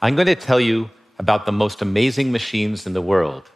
I'm going to tell you about the most amazing machines in the world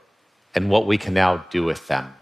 and what we can now do with them.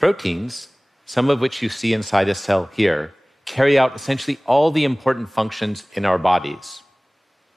Proteins, some of which you see inside a cell here, carry out essentially all the important functions in our bodies.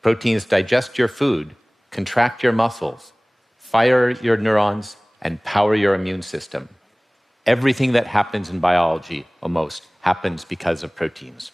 Proteins digest your food, contract your muscles, fire your neurons, and power your immune system. Everything that happens in biology, almost, happens because of proteins.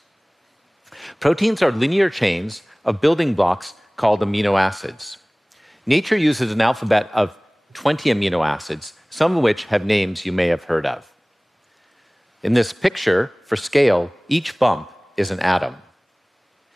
Proteins are linear chains of building blocks called amino acids. Nature uses an alphabet of 20 amino acids, some of which have names you may have heard of. In this picture, for scale, each bump is an atom.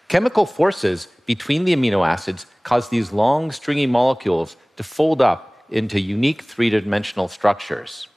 Chemical forces between the amino acids cause these long, stringy molecules to fold up into unique three dimensional structures.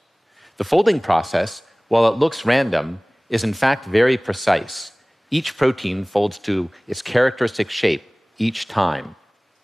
The folding process, while it looks random, is in fact very precise. Each protein folds to its characteristic shape each time,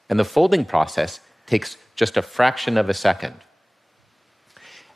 and the folding process takes just a fraction of a second.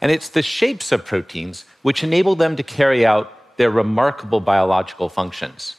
And it's the shapes of proteins which enable them to carry out their remarkable biological functions.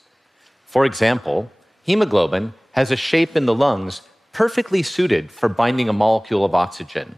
For example, hemoglobin has a shape in the lungs perfectly suited for binding a molecule of oxygen.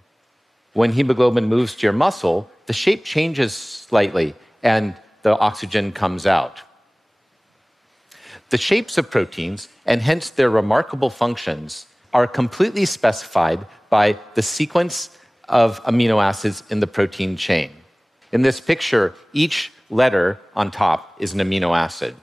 When hemoglobin moves to your muscle, the shape changes slightly and the oxygen comes out. The shapes of proteins, and hence their remarkable functions, are completely specified by the sequence of amino acids in the protein chain. In this picture, each letter on top is an amino acid.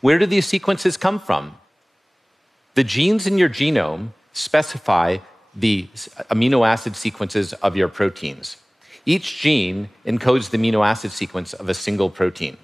Where do these sequences come from? The genes in your genome specify the amino acid sequences of your proteins. Each gene encodes the amino acid sequence of a single protein.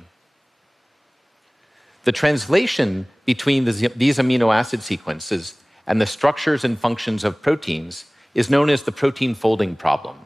The translation between these amino acid sequences and the structures and functions of proteins is known as the protein folding problem.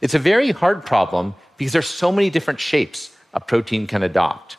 It's a very hard problem because there's so many different shapes a protein can adopt.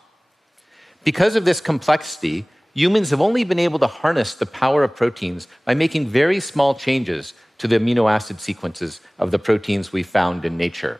Because of this complexity, humans have only been able to harness the power of proteins by making very small changes to the amino acid sequences of the proteins we found in nature.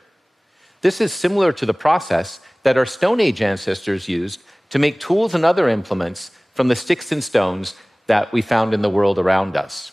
This is similar to the process that our Stone Age ancestors used to make tools and other implements from the sticks and stones that we found in the world around us.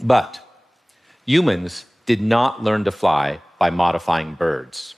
But humans did not learn to fly by modifying birds.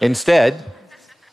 Instead,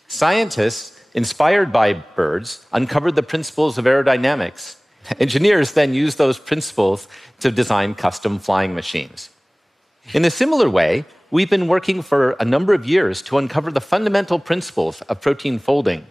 scientists, inspired by birds, uncovered the principles of aerodynamics. Engineers then used those principles to design custom flying machines. In a similar way, we've been working for a number of years to uncover the fundamental principles of protein folding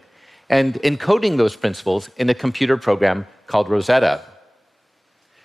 and encoding those principles in a computer program called Rosetta.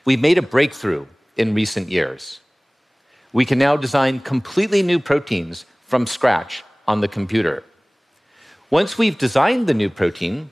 We've made a breakthrough in recent years. We can now design completely new proteins from scratch on the computer. Once we've designed the new protein,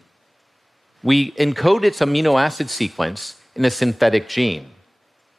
we encode its amino acid sequence in a synthetic gene.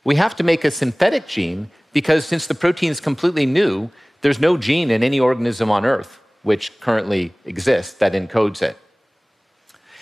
We have to make a synthetic gene because since the protein is completely new, there's no gene in any organism on Earth which currently exists that encodes it.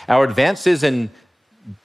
Our advances in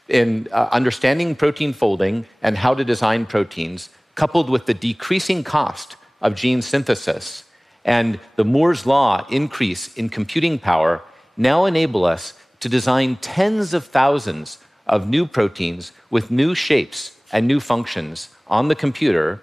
in uh, understanding protein folding and how to design proteins, coupled with the decreasing cost of gene synthesis and the Moore's Law increase in computing power, now enable us to design tens of thousands of new proteins with new shapes and new functions on the computer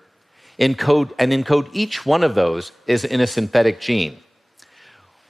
encode, and encode each one of those is in a synthetic gene.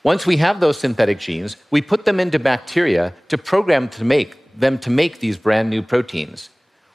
Once we have those synthetic genes, we put them into bacteria to program to make them to make these brand new proteins.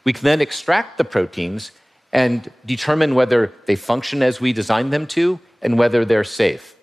We can then extract the proteins and determine whether they function as we designed them to and whether they're safe.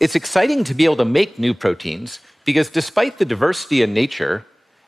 It's exciting to be able to make new proteins because despite the diversity in nature,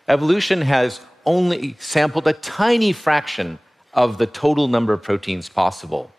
evolution has only sampled a tiny fraction of the total number of proteins possible.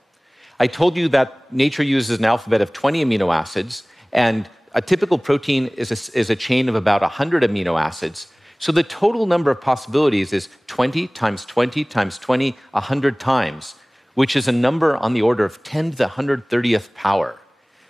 I told you that nature uses an alphabet of 20 amino acids, and a typical protein is a, is a chain of about 100 amino acids. So the total number of possibilities is 20 times 20 times 20, 100 times, which is a number on the order of 10 to the 130th power,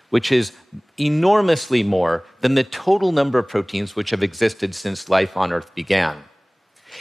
which is enormously more than the total number of proteins which have existed since life on Earth began.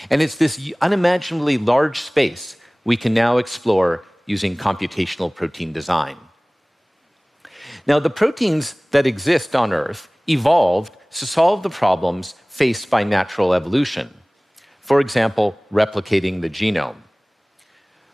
And it's this unimaginably large space we can now explore using computational protein design. Now, the proteins that exist on Earth evolved to solve the problems faced by natural evolution. For example, replicating the genome.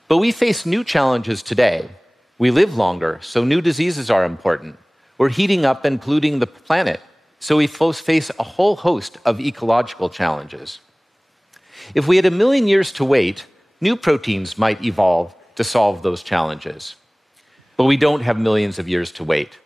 But we face new challenges today. We live longer, so new diseases are important. We're heating up and polluting the planet, so we face a whole host of ecological challenges. If we had a million years to wait, new proteins might evolve to solve those challenges. But we don't have millions of years to wait.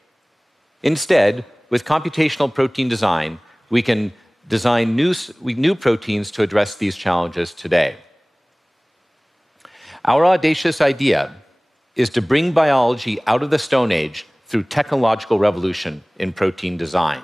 Instead, with computational protein design, we can design new, new proteins to address these challenges today. Our audacious idea is to bring biology out of the Stone Age through technological revolution in protein design.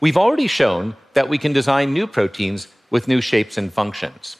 We've already shown that we can design new proteins with new shapes and functions.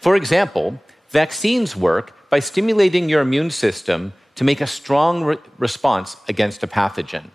For example, vaccines work by stimulating your immune system to make a strong re response against a pathogen.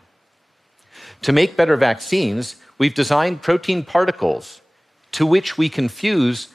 To make better vaccines, we've designed protein particles to which we can fuse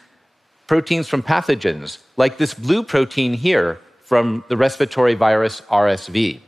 proteins from pathogens, like this blue protein here from the respiratory virus RSV,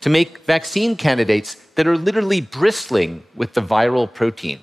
to make vaccine candidates that are literally bristling with the viral protein.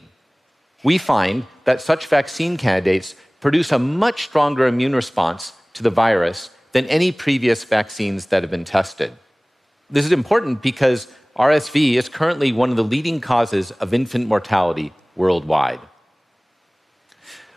We find that such vaccine candidates produce a much stronger immune response to the virus than any previous vaccines that have been tested. This is important because RSV is currently one of the leading causes of infant mortality worldwide.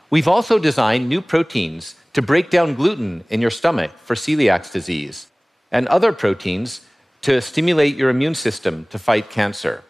We've also designed new proteins to break down gluten in your stomach for celiac disease and other proteins to stimulate your immune system to fight cancer.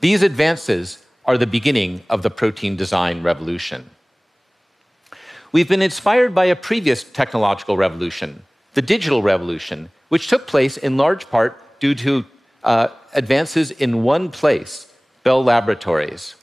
These advances are the beginning of the protein design revolution. We've been inspired by a previous technological revolution, the digital revolution, which took place in large part due to uh, advances in one place, Bell Laboratories.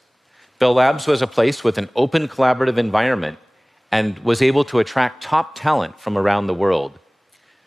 Bell Labs was a place with an open collaborative environment and was able to attract top talent from around the world.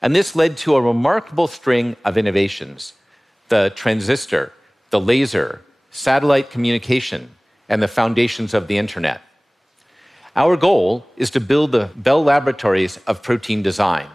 And this led to a remarkable string of innovations the transistor, the laser, satellite communication, and the foundations of the internet. Our goal is to build the Bell Laboratories of protein design.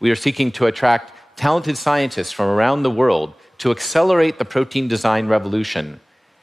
We are seeking to attract talented scientists from around the world to accelerate the protein design revolution,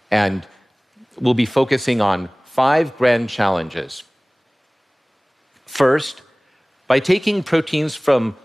and we'll be focusing on five grand challenges. First, by taking proteins from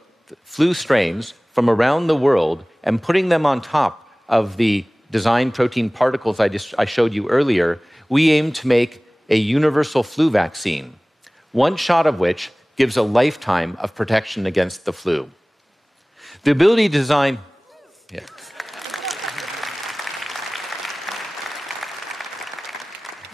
flu strains from around the world and putting them on top of the design protein particles I, just, I showed you earlier, we aim to make a universal flu vaccine, one shot of which gives a lifetime of protection against the flu. The ability to design. Yeah.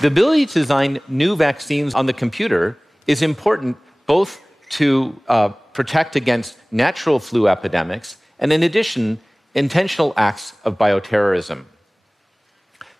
The ability to design new vaccines on the computer is important both to uh, protect against natural flu epidemics and, in addition, intentional acts of bioterrorism.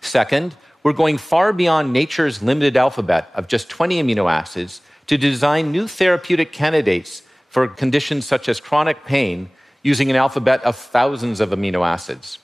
Second, we're going far beyond nature's limited alphabet of just 20 amino acids to design new therapeutic candidates for conditions such as chronic pain using an alphabet of thousands of amino acids.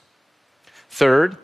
Third,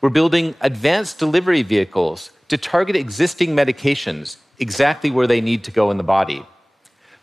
we're building advanced delivery vehicles to target existing medications exactly where they need to go in the body.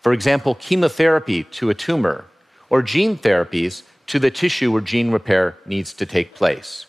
For example, chemotherapy to a tumor, or gene therapies to the tissue where gene repair needs to take place.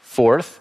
Fourth,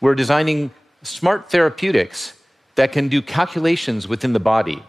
we're designing smart therapeutics that can do calculations within the body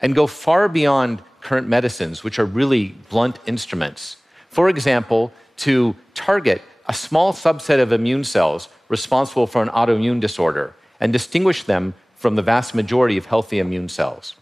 and go far beyond current medicines, which are really blunt instruments. For example, to target a small subset of immune cells responsible for an autoimmune disorder and distinguish them from the vast majority of healthy immune cells.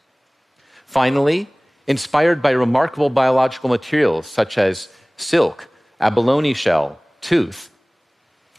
Finally, inspired by remarkable biological materials such as silk, abalone shell, tooth,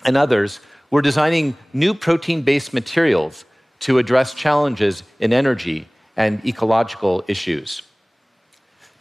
and others, we're designing new protein based materials to address challenges in energy and ecological issues.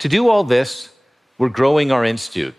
To do all this, we're growing our institute.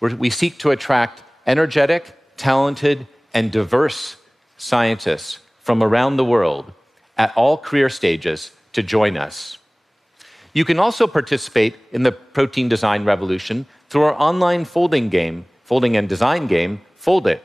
We're, we seek to attract energetic, talented, and diverse scientists from around the world at all career stages to join us. You can also participate in the protein design revolution through our online folding game, folding and design game, Foldit,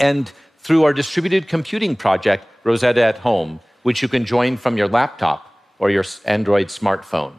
and through our distributed computing project, Rosetta at Home, which you can join from your laptop or your Android smartphone.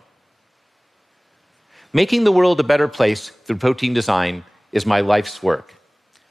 Making the world a better place through protein design is my life's work.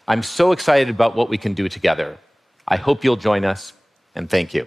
I'm so excited about what we can do together. I hope you'll join us, and thank you.